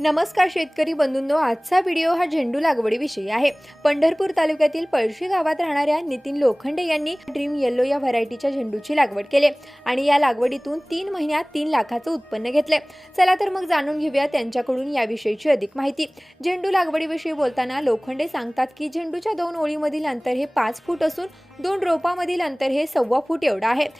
नमस्कार शेतकरी बंधूंनो आजचा व्हिडिओ हा झेंडू लागवडीविषयी आहे. पंढरपूर तालुक्यातील पळशी गावात राहणाऱ्या नितीन लोखंडे यांनी ड्रीम येल्लो या व्हरायटीच्या झेंडूची लागवड केली आणि या लागवडीतून तीन महिन्यात तीन लाखाचं उत्पन्न घेतले चला तर मग जाणून घेऊया त्यांच्याकडून याविषयीची अधिक माहिती. झेंडू लागवडीविषयी बोलताना लोखंडे सांगतात की झेंडूच्या दोन ओळीमधील अंतर हे पाच फूट असून दोन रोपामधील अंतर हे सव्वा फूट एवढं आहे.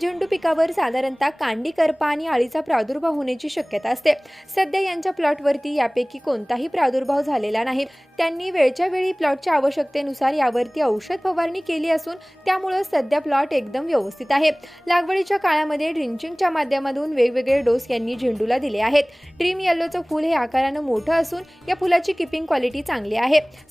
झेंडू पिकावर साधारणतः कांडी करपा आणि अळीचा प्रादुर्भाव होण्याची शक्यता असते. सध्या यांच्या प्लॉटवरती यापैकी कोणताही प्रादुर्भाव झालेला नाही. त्यांनी वेळच्या वेळी प्लॉटच्या आवश्यकतेनुसार यावरती औषध फवारणी केली असून त्यामुळं सध्या प्लॉट एकदम व्यवस्थित आहे. लागवडीच्या काळामध्ये ड्रिंचिंगच्या माध्यमातून वेगवेगळे डोस यांनी झेंडूला दिले आहेत. ड्रीम येल्लोचं फूल हे आकारानं मोठं असून या फुलाची किपिंग क्वालिटी चांगली आहे.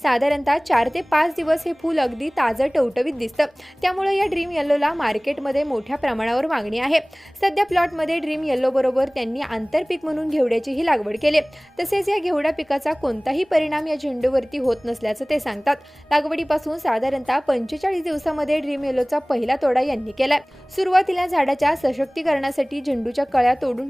साधारणतः चार ते पाच दिवस हे फूल अगदी ताजं टवटवीत दिसतं. त्यामुळे या ड्रीम येल्लोला मार्केटमध्ये मोठ्या प्रमाणावर मागणी आहे. सध्या प्लॉटमध्ये ड्रीम येल्लो बरोबर त्यांनी आंतरपीक म्हणून घेवड्याचीही लागवड केली तसेच या घेवडा पिकाचा कोणताही परिणाम या झेंडूवरती होत नसल्याचं ते सांगतात. लागवडीपासून साधारणतः पंचेचाळीस दिवसामध्ये ड्रीम येलोचा पहिला तोडा यांनी केलाय. सुरुवातीला झाडाच्या सशक्तीकरणासाठी झेंडूच्या कळ्या तोडून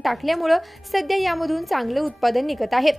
टाकल्यामुळं सध्या यामधून चांगलं उत्पादन निघत आहे.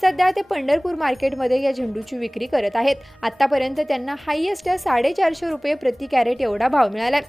सध्या ते पंढरपूर मार्केटमध्ये या झेंडूची विक्री करत आहेत. आतापर्यंत त्यांना हायएस्ट साडेचारशे रुपये प्रति कॅरेट एवढा भाव मिळालाय.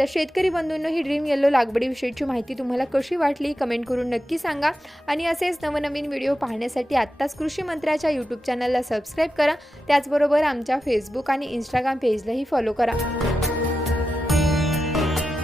तर शेतकरी बंधूंनो ही ड्रीम येल्लो लागवडीविषयीची माहिती तुम्हाला कशी वाटली कमेंट करून नक्की सांगा. आणि असेच नवनवीन व्हिडिओ पाहण्यासाठी आत्ताच कृषी मंत्र्याच्या यूट्यूब चॅनलला सबस्क्राईब करा. त्याचबरोबर आमच्या फेसबुक आणि इंस्टाग्राम पेजलाही फॉलो करा.